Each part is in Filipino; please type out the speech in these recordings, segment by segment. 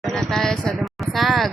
Doon na tayo sa Dumasag.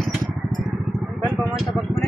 Kan pamunta pag mo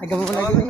Agam mo lagi.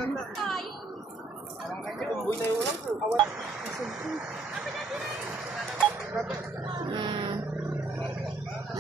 Hmm.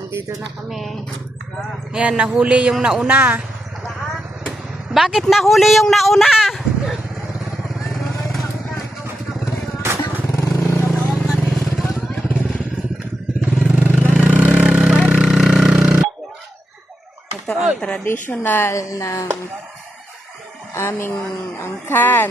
Nandito na kami. Ayan, nahuli yung nauna. Bakit nahuli yung nauna? Ito ang traditional ng aming angkan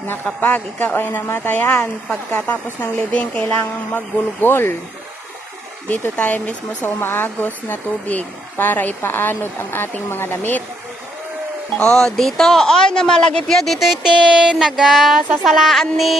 na kapag ikaw ay namatayan, pagkatapos ng libing, kailangang maggulgol. Dito tayo mismo sa umaagos na tubig para ipaanod ang ating mga damit. Oh, dito, oy, namalagip yun. Dito iti, nagasasalaan ni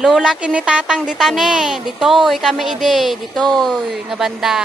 Lola kini tatang ditane. Dito, kami ide. Dito, nga banda.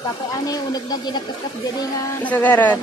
Tapos ano yung unag na ginagkaskas dyan nga. Ito garod.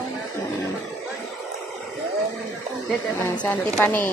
Ah, sa Antipani.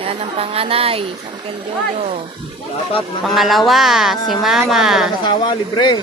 Yan ang panganay, si Uncle Jojo. Dapat Pangalawa, si Mama. asawa libre.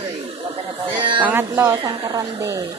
Pangatlo, sang Karande.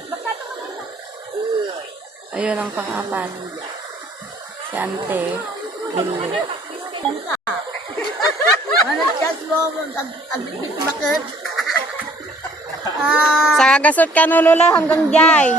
Ayun ang pang-apat. Si Ante. Lili. Ano chance mo ang ang bakit? Sa kagasot ka no, Lola, hanggang jay.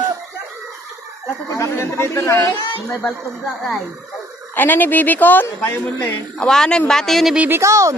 May balkong ka kay. Ay na ni Bibi Kon. Bayo mo na eh. Awa na, yung bati yun ni Bibi Kon.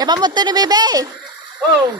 Yapamot to ni Bibi. Oh.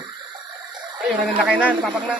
Ay, rin na kayo na, papak na.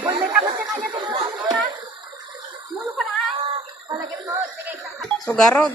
Sugarod.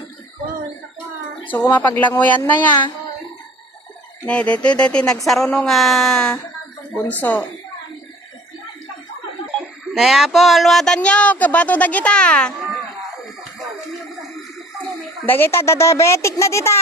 So kumapaglangoyan na niya. Ne, dito dito nagsaro nga bunso. Naya po, alwatan nyo, kabato. Dagita, da diabetic na dita.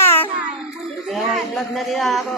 Vlog na rin ako.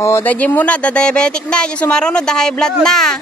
Oh, daji muna, da diabetic na. Yung sumarunod, da high blood na.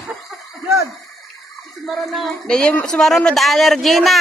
Daji sumarunod, da allergy na.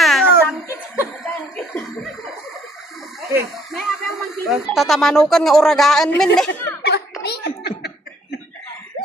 Tatamanukan nga uragaan min eh.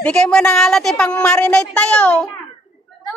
Bigay mo ng alat eh, pang marinate tayo.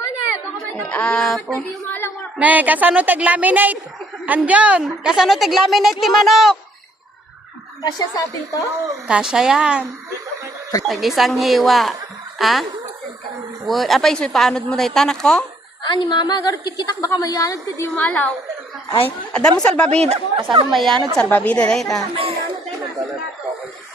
Ay, apo. Ne, kasano tag laminate? Andyon, kasano tag laminate ti manok? kasya sa atin to. Kasya yan. Tag isang hiwa. Ah? Wood. Apa isoy paanod mo tayo tanak ko? Ah, ni mama, garot kit-kitak, baka may yanod ka, di mo malaw. Ay, adam mo salbabida. Kasano may yanod salbabida tayo ta.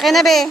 Akin na be.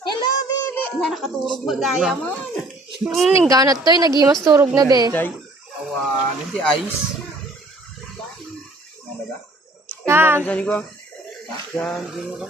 Hello, baby. Na, nakaturog magaya mo. Hmm, yung ganat to, nagimas turog na be. Awan, hindi ice. Ah, Diyan ko. Diyan, diyan ko.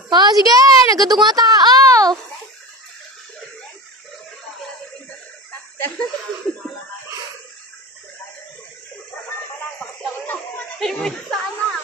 Ah sige, nagadong nga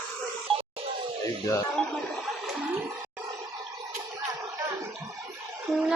tao.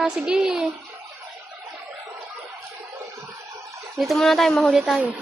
Wala, sige. Dito muna tayo, mahuli tayo.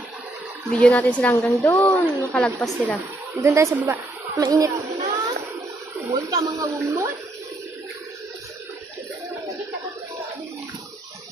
Video natin sila hanggang doon. Makalagpas sila. Doon tayo sa baba. Mainit. Huwag ka mga umot.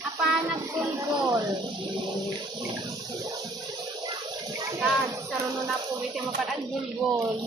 Apa nagkulgol. Kad, saruno na po ito maparang gulgol.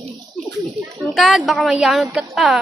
Kad, baka may yanod ka ta.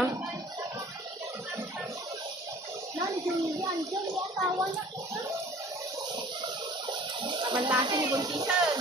Manlasin ni Buntisan.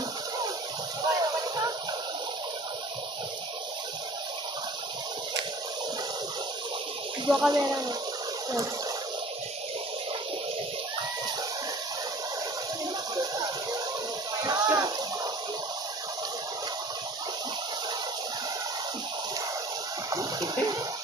Dua kamera mo.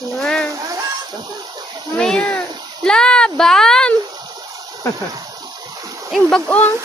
Nga. Maya. Labam! Yung bagong.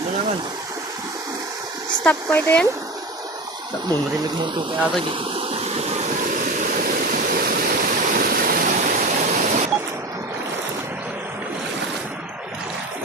Ano naman? Stop ko ito yan? Takbo, marinig mo ito kaya gitu.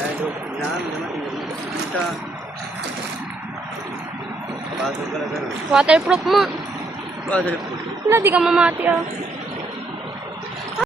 Ay, yan, naman, ka. Pasok ka na ganun. Waterproof mo. Wala, di ka mamati ah.